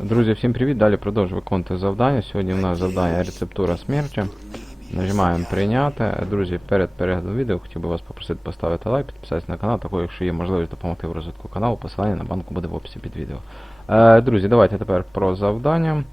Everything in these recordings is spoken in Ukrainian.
Друзі, всім привіт! Далі продовжую виконувати завдання. Сьогодні у нас завдання рецептура смерті. Нажимаємо прийняти. Друзі, перед переглядом відео хотів би вас попросити поставити лайк, підписатися на канал, також, якщо є можливість допомогти в розвитку каналу, посилання на банку буде в описі під відео. Е, друзі, давайте тепер про завдання.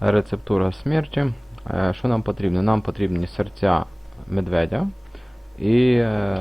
Рецептура смерті. Е, що нам потрібно? Нам потрібні серця медведя і е,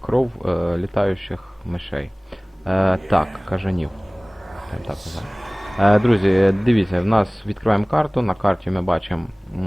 кров е, літаючих мишей. Е, так, кажанів. Так, так Друзі, дивіться, в нас відкриваємо карту. На карті ми бачимо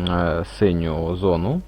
е, синю зону.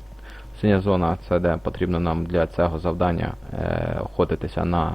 Синя зона це де потрібно нам для цього завдання е, охотитися на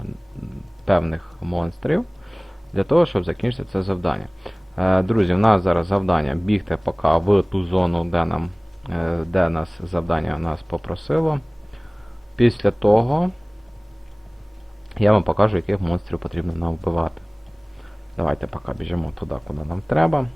певних монстрів. Для того, щоб закінчити це завдання. Е, друзі, в нас зараз завдання бігти поки в ту зону, де нам е, де нас завдання нас попросило. Після того я вам покажу, яких монстрів потрібно нам вбивати. Давайте поки біжимо туди, куди нам треба.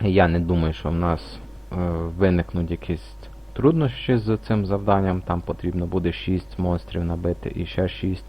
Я не думаю, що в нас е, виникнуть якісь труднощі з цим завданням. Там потрібно буде 6 монстрів набити і ще 6.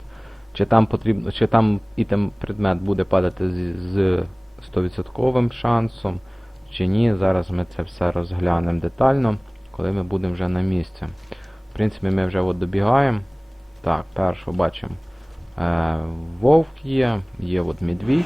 Чи там потрібно, чи там ітем предмет буде падати з, з 100% шансом, чи ні. Зараз ми це все розглянемо детально, коли ми будемо вже на місці. В принципі, ми вже от добігаємо. Так, першу бачимо. Е, вовк є, є от медвідь.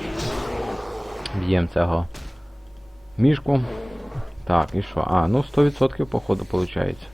Б'ємо цього мішку. Так, і що? А, ну 100% походу виходить.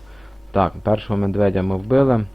Так, першого медведя ми вбили.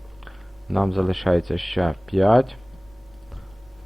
Нам залишається ще 5.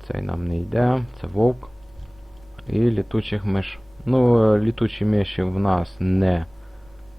Цей нам не йде. Це вовк. І літучих миш. Ну, е, літучі миші в нас не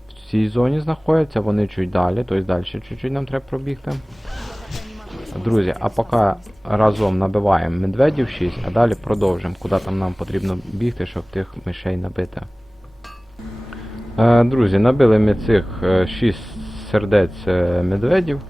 в цій зоні знаходяться, вони чуть далі, тобто далі чуть-чуть нам треба пробігти. Друзі, а поки разом набиваємо медведів 6, а далі продовжимо, куди там нам потрібно бігти, щоб тих мишей набити. Е, друзі, набили ми цих 6 сердець е, медведів.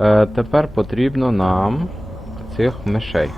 Е, тепер потрібно нам цих мишей.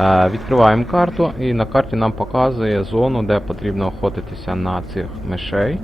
Е, відкриваємо карту і на карті нам показує зону, де потрібно охотитися на цих мишей.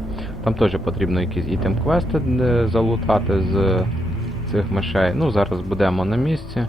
Там теж потрібно якісь ітем-квести е, залутати з цих мишей. Ну, зараз будемо на місці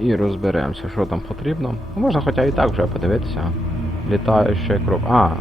і розберемося, що там потрібно. Ну, Можна хоча і так вже подивитися. Літаюча кров. А,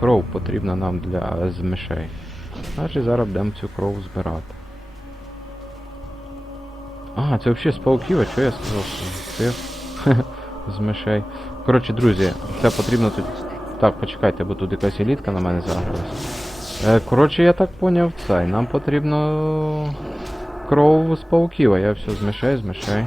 кров потрібна нам для з мишей. Значить зараз будемо цю кров збирати. А, це взагалі з пауків, а що я сказав? цих з мишей. Коротше, друзі, це потрібно тут. Так, почекайте, бо тут якась елітка на мене загралась. Е, коротше, я так поняв, цей. Нам потрібно кров з пауків, а я все з мишей, з мишей.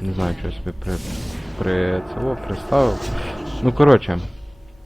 Не знаю, що я собі при, при цього приставив. Ну, коротше,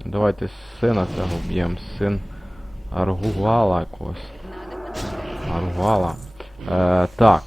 давайте сина цього вб'ємо. Син Аргувала якогось. Аргувала. Е, так,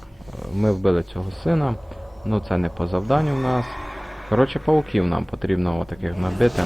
ми вбили цього сина. Ну це не по завданню в нас. Коротше, пауків нам потрібно отаких набити.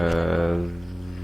Е,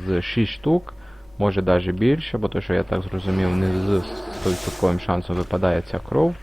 з 6 штук. Може навіть більше, бо то, що я так зрозумів, не з 100% шансом випадає ця кров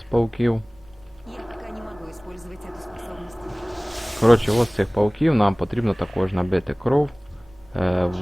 з пауків. Коротше, ось цих пауків нам потрібно також набити кров е, в,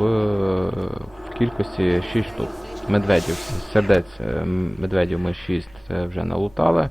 в кількості 6 штук. Медведів, сердець е, медведів ми 6 е, вже налутали.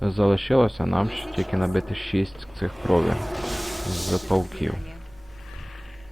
Залишилося нам ще тільки набити 6 цих крові з пауків.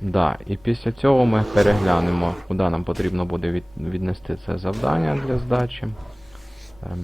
Да, і після цього ми переглянемо, куди нам потрібно буде від, віднести це завдання для здачі. Зараз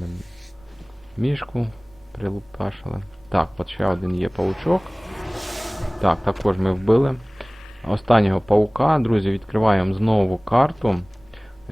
мішку прилупашили. Так, от ще один є паучок. Так, також ми вбили. Останнього паука, друзі, відкриваємо знову карту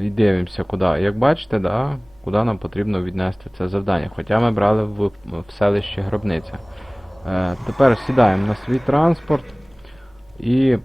і дивимося, куди. Як бачите, да, куди нам потрібно віднести це завдання. Хоча ми брали в, в селищі Гробниця. Е, тепер сідаємо на свій транспорт і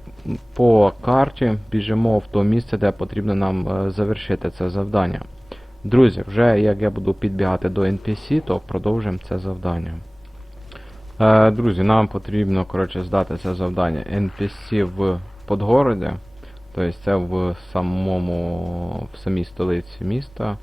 по карті біжимо в то місце, де потрібно нам е, завершити це завдання. Друзі, вже як я буду підбігати до NPC, то продовжимо це завдання. Е, друзі, нам потрібно коротше, здати це завдання NPC в Подгороді. Тобто це в самому в самій столиці міста.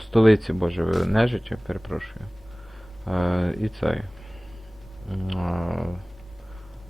Столиці боже нежичі, перепрошую. Е, і цей. Е,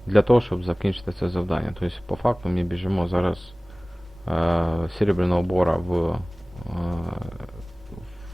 для того, щоб закінчити це завдання. Тобто, по факту ми біжимо зараз е, Серебряного Бора в, е,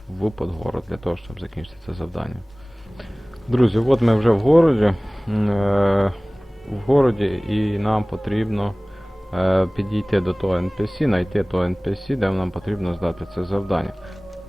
в Подгород для того, щоб закінчити це завдання. Друзі, от ми вже в городі. е, в городі, і нам потрібно е, підійти до того NPC, знайти того NPC, де нам потрібно здати це завдання.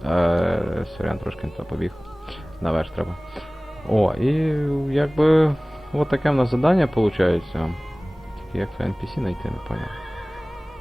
Е, сорян, трошки побіг. Наверх треба. О, і якби от таке в нас завдання виходить. Тільки як то NPC знайти, не поняв.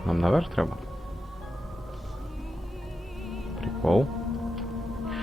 Нам наверх треба? Прикол.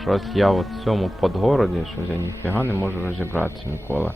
Щось я в цьому подгороді, щось я ніфіга не можу розібратися ніколи.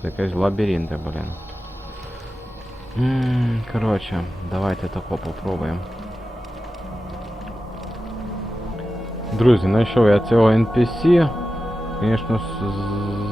Це якийсь лабіринт, блін. Ммм, коротше, давайте тако попробуємо. Друзі, знайшов я цього NPC. Звісно,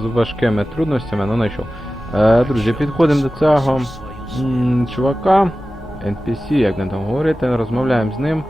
з, важкими трудностями, але знайшов. Е, друзі, підходимо до цього чувака. NPC, як не там говорити, розмовляємо з ним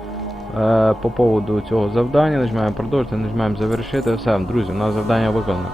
е, по поводу цього завдання, нажимаємо продовжити, нажимаємо завершити. Все, друзі, у нас завдання виконано.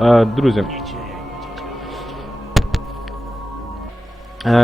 Е, друзі,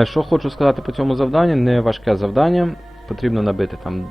що хочу сказати по цьому завданню, не важке завдання. Потрібно набити там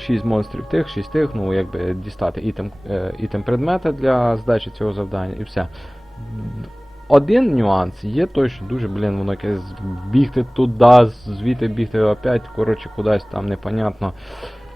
6 монстрів тих, 6 тих, ну якби дістати ітем, е, ітем предмети для здачі цього завдання і все. Один нюанс є той, що дуже, блін, воно якесь бігти туди, звідти бігти опять, коротше, кудись там непонятно.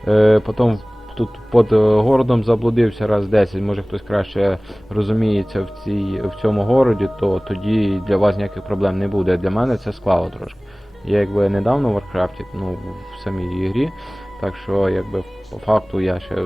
Е, потім тут під е, городом заблудився раз 10, може хтось краще розуміється в, цій, в цьому городі, то тоді для вас ніяких проблем не буде. Для мене це склало трошки. Я якби недавно в Варкрафті, ну, в самій грі, так що якби по факту я ще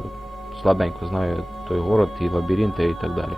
слабенько знаю той город, і лабіринти і так далі.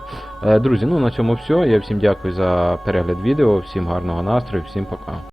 Е, друзі, ну на цьому все. Я всім дякую за перегляд відео, всім гарного настрою, всім пока.